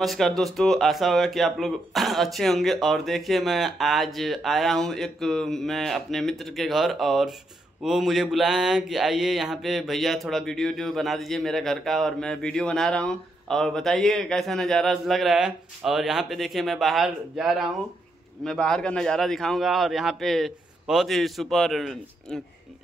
नमस्कार दोस्तों, आशा होगा कि आप लोग अच्छे होंगे। और देखिए, मैं आज आया हूँ एक, मैं अपने मित्र के घर और वो मुझे बुलाए हैं कि आइए यहाँ पे भैया थोड़ा वीडियो वीडियो बना दीजिए मेरे घर का और मैं वीडियो बना रहा हूँ। और बताइए कैसा नज़ारा लग रहा है? और यहाँ पे देखिए, मैं बाहर जा रहा हूँ। मैं बाहर का नज़ारा दिखाऊँगा और यहाँ पे बहुत ही सुपर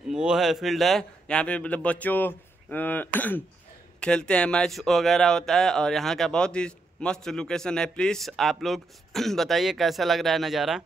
वो है, फ़ील्ड है। यहाँ पे मतलब बच्चों खेलते हैं, मैच वगैरह होता है और यहाँ का बहुत ही मस्त लोकेशन है प्लीज़ आप लोग बताइए कैसा लग रहा है नज़ारा?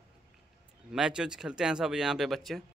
मैच वैच खेलते हैं सब यहाँ पे बच्चे।